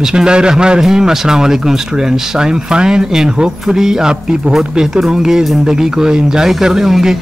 अस्सलाम वालेकुम students. I am fine and hopefully आप भी बहुत बेहतर होंगे, ज़िंदगी को एंजॉय कर रहे होंगे।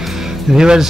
व्यूअर्स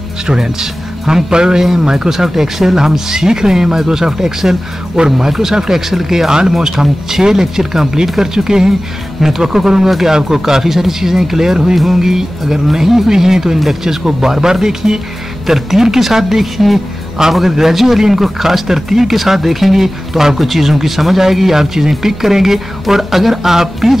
स्टूडेंट्स हम पढ़ रहे हैं माइक्रोसॉफ्ट एक्सेल हम सीख रहे हैं माइक्रोसॉफ्ट एक्सेल और माइक्रोसॉफ्ट एक्सेल के आलमोस्ट हम छः लेक्चर कंप्लीट कर चुके हैं। मैं तो करूँगा कि आपको काफ़ी सारी चीज़ें क्लियर हुई होंगी। अगर नहीं हुई हैं तो इन लेक्चर्स को बार बार देखिए, तरतीब के साथ देखिए। आप अगर ग्रेजुअली इनको खास तरतीब के साथ देखेंगे तो आपको चीज़ों की समझ आएगी, आप चीज़ें पिक करेंगे और अगर आप बीच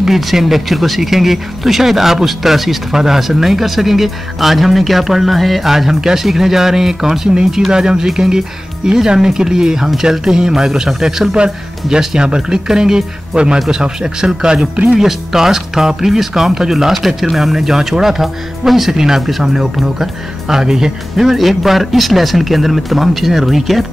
बीच से इन लेक्चर को सीखेंगे तो शायद आप उस तरह से इस्तेफादा हासिल नहीं कर सकेंगे। आज हमने क्या पढ़ना है? आज हम क्या सीखने जा रहे हैं? कौन सी नई चीज़ आज हम सीखेंगे, ये जानने के लिए हम चलते हैं माइक्रोसॉफ्ट एक्सेल पर। जस्ट यहाँ पर क्लिक करेंगे और माइक्रोसॉफ्ट एक्सेल का जो प्रीवियस टास्क था प्रीवियस काम था, जो लास्ट लेक्चर में हमने जहाँ छोड़ा था, वही स्क्रीन आपके सामने ओपन होकर आ गई है। मैं एक बार इस लेसन के अंदर मैं तमाम चीज़ें रिकैप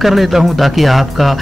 कर लेता हूँ ताकि आपका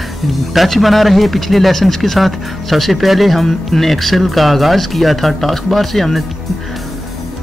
टच बना रहे पिछले लेसन के साथ। सबसे पहले हमने एक्सेल का आगाज़ किया था टास्क बार से हमने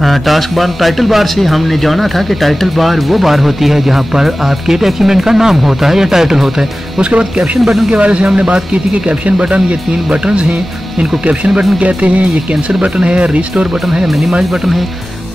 टास्क बार टाइटल बार से हमने जाना था कि टाइटल बार वो बार होती है जहाँ पर आपके डॉक्यूमेंट का नाम होता है या टाइटल होता है। उसके बाद कैप्शन बटन के बारे से हमने बात की थी कि कैप्शन बटन ये तीन बटन हैं। इनको कैप्शन बटन कहते हैं, ये कैंसिल बटन है रिस्टोर बटन है मिनिमाइज बटन है।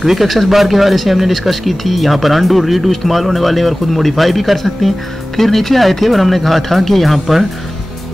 क्विक एक्सेस बार के बारे से हमने डिस्कस की थी। यहाँ पर अंडू रीडू इस्तेमाल होने वाले हैं और ख़ुद मॉडिफाई भी कर सकते हैं। फिर नीचे आए थे और हमने कहा था कि यहाँ पर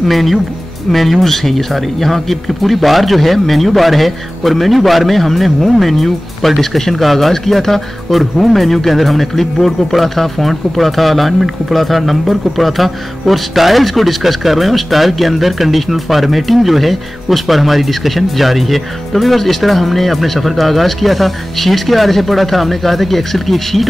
मेन्यू मेन्यूज़ हैं ये सारे। यहाँ की पूरी बार जो है मेन्यू बार है, और मेन्यू बार में हमने होम मेन्यू पर डिस्कशन का आगाज़ किया था, और होम मेन्यू के अंदर हमने क्लिप बोर्ड को पढ़ा था फॉन्ट को पढ़ा था अलाइनमेंट को पढ़ा था नंबर को पढ़ा था, और स्टाइल्स को डिस्कस कर रहे हैं। और स्टाइल के अंदर कंडीशनल फॉर्मेटिंग जो है, उस पर हमारी डिस्कशन जारी है। तो बस इस तरह हमने अपने सफ़र का आगाज़ किया था। शीट्स के बारे से पढ़ा था। हमने कहा था कि एक्सेल की एक शीट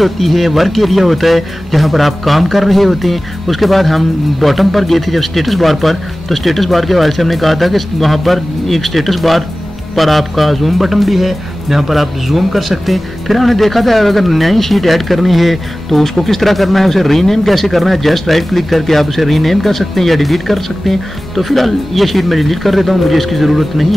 होती है वर्क एरिया होता है, जहाँ पर आप काम कर रहे होते हैं। उसके बाद हम बॉटम पर गए थे जब स्टेटस बार पर। तो स्टेटस बार के हवाले से हमने कहा था कि वहाँ पर एक स्टेटस बार पर आपका जूम बटन भी है, जहाँ पर आप जूम कर सकते हैं। फिर हमने देखा था, अगर नई शीट ऐड करनी है तो उसको किस तरह करना है, उसे रीनेम कैसे करना है जस्ट राइट क्लिक करके आप उसे रीनेम कर सकते हैं या डिलीट कर सकते हैं। तो फ़िलहाल ये शीट मैं डिलीट कर देता हूँ, मुझे इसकी ज़रूरत नहीं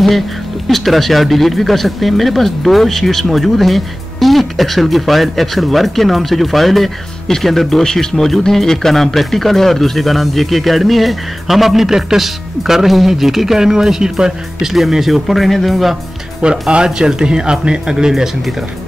है। तो इस तरह से आप डिलीट भी कर सकते हैं। मेरे पास दो शीट्स मौजूद हैं एक एक्सेल की फ़ाइल एक्सेल वर्क के नाम से जो फ़ाइल है, इसके अंदर दो शीट्स मौजूद हैं, एक का नाम प्रैक्टिकल है और दूसरे का नाम जेके अकेडमी है। हम अपनी प्रैक्टिस कर रहे हैं जेके अकेडमी वाली शीट पर, इसलिए मैं इसे ओपन रहने दूँगा और आज चलते हैं अपने अगले लेसन की तरफ़।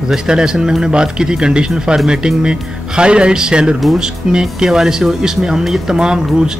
गुजशत लेसन में हमने बात की थी कंडीशनल फार्मेटिंग में हाई राइट सेल रूल्स में के हवाले से, और इसमें हमने ये तमाम रूल्स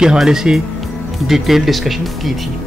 के हवाले से डिटेल डिस्कशन की थी।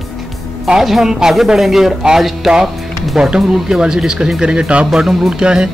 आज हम आगे बढ़ेंगे और आज टॉप बॉटम रूल के हवाले से डिस्कशन करेंगे टॉप बॉटम रूल क्या है?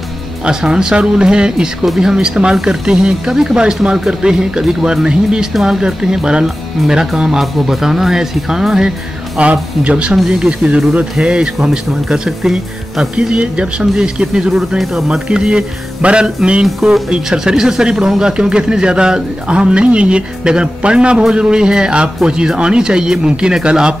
आसान सा रूल है, इसको भी हम इस्तेमाल करते हैं कभी कभार इस्तेमाल करते हैं कभी कभार नहीं भी इस्तेमाल करते हैं, बहरहाल मेरा काम आपको बताना है, सिखाना है। आप जब समझें कि इसकी ज़रूरत है, इसको हम इस्तेमाल कर सकते हैं। आप कीजिए, जब समझें इसकी इतनी ज़रूरत नहीं तो आप मत कीजिए। बहरहाल, मैं इनको एक सरसरी सरसरी पढ़ूँगा क्योंकि इतने ज़्यादा अहम नहीं है ये। लेकिन पढ़ना बहुत ज़रूरी है, आपको चीज़ आनी चाहिए। मुमकिन है, कल आप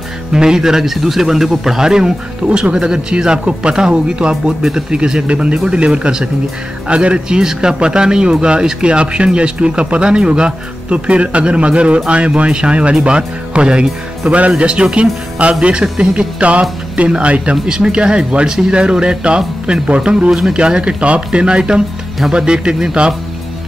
मेरी तरह किसी दूसरे बंदे को पढ़ा रहे हूँ तो उस वक्त अगर चीज़ आपको पता होगी तो आप बहुत बेहतर तरीके से अगले बंदे को डिलीवर कर सकेंगे। अगर चीज़ का पता नहीं होगा, इसके ऑप्शन या इस टूल का पता नहीं होगा तो फिर अगर मगर और आए बाएँ शाएँ वाली बात हो जाएगी। तो बहरहाल, जस्ट जोकिंग, आप देख सकते हैं कि टॉप टेन आइटम इसमें क्या है? वर्ड से ही ज़ाहिर हो रहा है टॉप एंड बॉटम रोज में क्या है कि टॉप टेन आइटम यहाँ पर देख सकते हैं top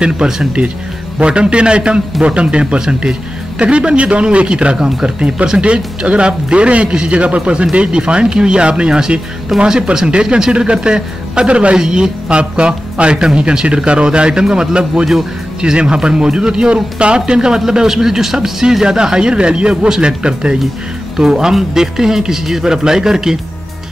ten percentage bottom ten item bottom ten percentage तकरीबन ये दोनों एक ही तरह काम करते हैं। परसेंटेज अगर आप दे रहे हैं किसी जगह पर परसेंटेज डिफाइन की हुई है आपने यहाँ से तो वहाँ से परसेंटेज कंसिडर करता है। अदरवाइज़ ये आपका आइटम ही कंसिडर कर रहा होता है। आइटम का मतलब वो जो चीज़ें वहाँ पर मौजूद होती हैं और टॉप टेन का मतलब है उसमें से जो सबसे ज़्यादा हायर वैल्यू है वो सिलेक्ट करता है ये। तो हम देखते हैं किसी चीज़ पर अप्लाई करके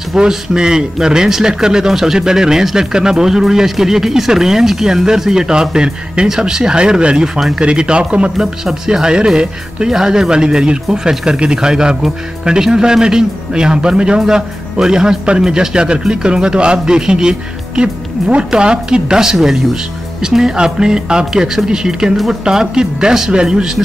सपोज़ मैं रेंज सेलेक्ट कर लेता हूँ, सबसे पहले रेंज सेलेक्ट करना बहुत ज़रूरी है इसके लिए कि इस रेंज के अंदर से ये टॉप टेन यानी सबसे हायर वैल्यू फाइंड करेगी टॉप का मतलब सबसे हायर है तो ये हायर वाली वैल्यूज़ को फेच करके दिखाएगा आपको। कंडीशनल फॉर्मेटिंग यहाँ पर मैं जाऊँगा और यहाँ पर मैं जस्ट जाकर क्लिक करूँगा तो आप देखेंगे कि वो टॉप की दस वैल्यूज़ इसने आपने आपके एक्सेल की शीट के अंदर वो टॉप की 10 वैल्यूज़ इसने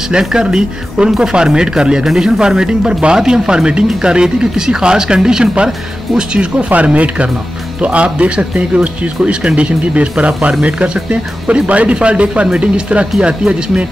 सेलेक्ट कर ली और उनको फार्मेट कर लिया। कंडीशन फार्मेटिंग पर बात ही हम फार्मेटिंग की कर रही थी कि किसी खास कंडीशन पर उस चीज़ को फार्मेट करना। तो आप देख सकते हैं कि उस चीज़ को इस कंडीशन की बेस पर आप फार्मेट कर सकते हैं और ये बाई डिफ़ॉल्ट एक फॉर्मेटिंग इस तरह की आती है जिसमें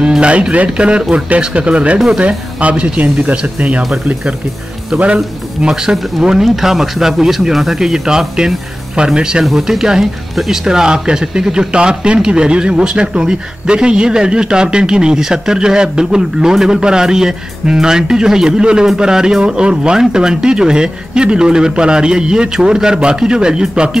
लाइट रेड कलर और टेक्स्ट का कलर रेड होता है। आप इसे चेंज भी कर सकते हैं यहाँ पर क्लिक करके। तो बहरहाल मकसद वो नहीं था मकसद आपको ये समझाना था कि ये टॉप टेन फॉर्मेट सेल होते क्या हैं? तो इस तरह आप कह सकते हैं कि जो टॉप टेन की वैल्यूज़ हैं वो सिलेक्ट होंगी। देखें ये वैल्यूज़ टॉप टेन की नहीं थी। सत्तर जो है बिल्कुल लो लेवल पर आ रही है। नाइन्टी जो है ये भी लो लेवल पर आ रही है और, और वन ट्वेंटी जो है ये भी लो लेवल पर आ रही है। ये छोड़कर बाकी जो वैल्यूज़ बाकी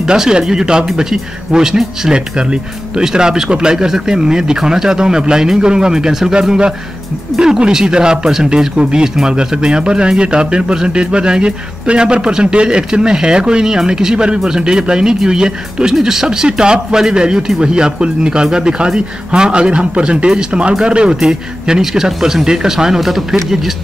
दस वैल्यू जो टॉप की बची वो इसने सिलेक्ट कर ली। तो इस तरह आप इसको अप्लाई कर सकते हैं। मैं दिखाना चाहता हूँ मैं अप्लाई नहीं करूँगा मैं कैंसिल कर दूँगा। बिल्कुल इसी तरह आप परसेंटेज को भी इस्तेमाल कर सकते हैं। यहाँ पर जाएँगे टॉप टेन परसेंटेज पर जाएँगे तो यहाँ पर परसेंटेज एक्चुअल में है कोई नहीं, हमने किसी पर भी परसेंटेज अप्लाई नहीं की हुई है। तो इसने जो सबसे टॉप वाली वैल्यू थी, वही आपको निकाल कर दिखा दी। हाँ अगर हम परसेंटेज इस्तेमाल कर रहे होते, यानी इसके साथ परसेंटेज का साइन होता तो फिर ये जिस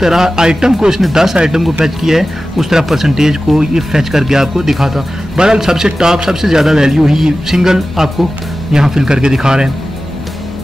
तरह आइटम को इसने दस आइटम को फैच किया है, उस तरह परसेंटेज को ये फैच करके आपको दिखाता। बहरहाल, सबसे टॉप सबसे ज़्यादा वैल्यू ही सिंगल आपको यहाँ फिल करके दिखा रहे हैं।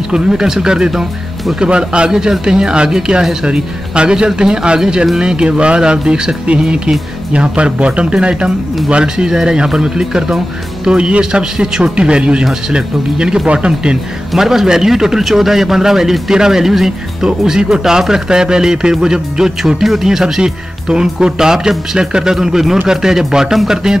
इसको भी मैं कैंसिल कर देता हूँ। उसके बाद आगे चलते हैं। आगे क्या है सॉरी? आगे चलते हैं। आगे चलने के बाद आप देख सकते हैं कि यहाँ पर bottom ten item world series आ रहा है, यहाँ पर मैं क्लिक करता हूँ तो ये सबसे छोटी वैल्यूज़ यहाँ से सिलेक्ट होगी, यानी कि बॉटम टेन हमारे पास वैल्यू ही टोटल चौदह या पंद्रह वैल्यू तेरह वैल्यूज़ हैं तो उसी को टॉप रखता है पहले, फिर वो जब, जो छोटी होती हैं सबसे तो उनको टॉप जब सिलेक्ट करता है तो उनको इग्नोर करते हैं, जब बॉटम करते हैं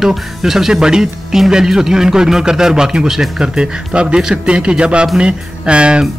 तो जो सबसे बड़ी तीन वैल्यूज़ होती हैं, इनको इग्नोर करता है और बाकियों को सिलेक्ट करते हैं। तो आप देख सकते हैं कि जब आपने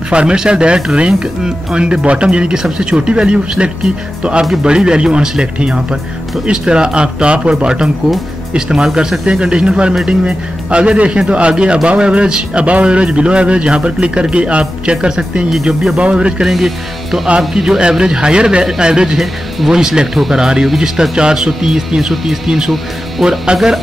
format cell that rank on the bottom यानी कि सबसे छोटी वैल्यू सिलेक्ट की तो आपकी बड़ी वैल्यू ऑन सिलेक्ट है यहाँ पर। तो इस तरह आप टॉप और बॉटम को इस्तेमाल कर सकते हैं कंडीशनल फॉर्मेटिंग में। आगे देखें तो आगे above average above average below average यहाँ पर क्लिक करके आप चेक कर सकते हैं। ये जब भी अबाव एवरेज करेंगे तो आपकी जो एवरेज हायर एवरेज है, वही सिलेक्ट होकर आ रही होगी, जिस तरह चार सौ तीस, तीन सौ तीस, तीन सौ। और अगर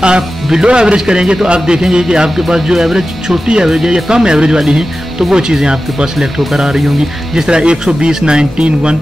आप बिलो एवरेज करेंगे तो आप देखेंगे कि आपके पास जो एवरेज छोटी एवरेज है या कम एवरेज वाली हैं तो वो चीज़ें आपके पास सिलेक्ट होकर आ रही होंगी। जिस तरह एक सौ बीस, नाइनटीन, वन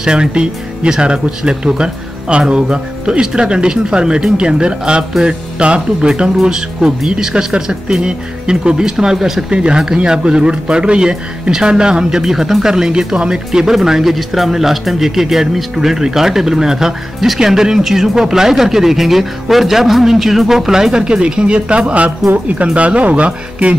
सेवेंटी, ये सारा कुछ सिलेक्ट होकर आ रहा होगा। तो इस तरह कंडीशनल फॉर्मेटिंग के अंदर आप टॉप टू बेटम रूल्स को भी डिस्कस कर सकते हैं, इनको भी इस्तेमाल कर सकते हैं, जहाँ कहीं आपको ज़रूरत पड़ रही है। इन हम जब ये ख़त्म कर लेंगे तो हम एक टेबल बनाएँगे, जिस तरह हमने last time JK academy student record table बनाया था, जिसके अंदर इन चीज़ों को अप्लाई करके देखेंगे। और जब हम इन चीज़ों को अप्लाई करके देखेंगे, तब आपको एक अंदाज़ा होगा कि इन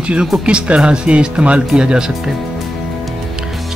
चीज़ों को किस तरह से इस्तेमाल किया जा सकता है।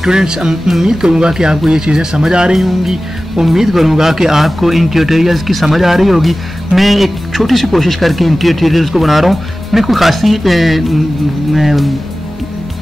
स्टूडेंट्स उम्मीद करूँगा कि आपको ये चीज़ें समझ आ रही होंगी। उम्मीद करूँगा कि आपको इन ट्यूटोरियल्स की समझ आ रही होगी। मैं एक छोटी सी कोशिश करके इन ट्यूटोरियल्स को बना रहा हूँ। मैं कोई खासी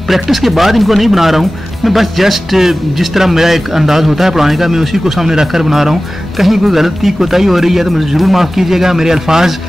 प्रैक्टिस के बाद इनको नहीं बना रहा हूँ। मैं बस जस्ट जिस तरह मेरा एक अंदाज़ होता है पढ़ाने का, मैं उसी को सामने रखकर बना रहा हूँ। कहीं कोई गलती कोताही हो रही है तो मुझे ज़रूर माफ़ कीजिएगा। मेरे अल्फाज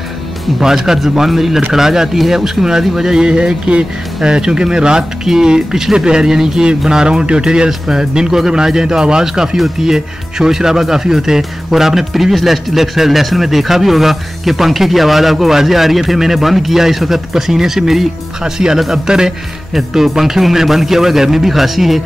बाज का ज़ुबान मेरी लड़खड़ा जाती है। उसकी बुनियादी वजह यह है कि चूँकि मैं रात की पिछले पहर, यानी कि बना रहा हूँ ट्यूटोरियल्स दिन को अगर बनाए जाए तो आवाज़ काफ़ी होती है, शोर शराबा काफ़ी होते हैं। और आपने प्रीवियस लेसन में देखा भी होगा कि पंखे की आवाज़ आपको वाजे आ रही है। फिर मैंने बंद किया। इस वक्त पसीने से मेरी खासी हालत अबतर है। तो पंखे को मैंने बंद किया हुआ गर्मी भी खासी है।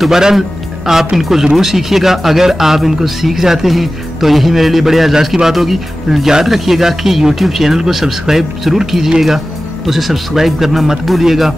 तो बहरहाल आप इनको ज़रूर सीखिएगा। अगर आप इनको सीख जाते हैं तो यही मेरे लिए बड़े एजाज़ की बात होगी। याद रखिएगा कि यूट्यूब चैनल को सब्सक्राइब ज़रूर कीजिएगा। उसे सब्सक्राइब करना मत भूलिएगा।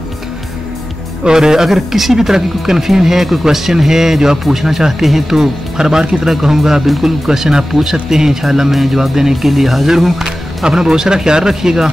और अगर किसी भी तरह की कोई कन्फ्यूज़न है, कोई क्वेश्चन है जो आप पूछना चाहते हैं तो हर बार की तरह कहूँगा, बिल्कुल क्वेश्चन आप पूछ सकते हैं। इंशाल्लाह मैं जवाब देने के लिए हाज़िर हूँ। अपना बहुत सारा ख्याल रखिएगा।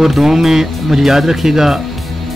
और दुआओं में मुझे याद रखिएगा।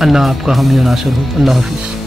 अल्लाह आपका हम नासर हो। अल्लाह हाफिज़।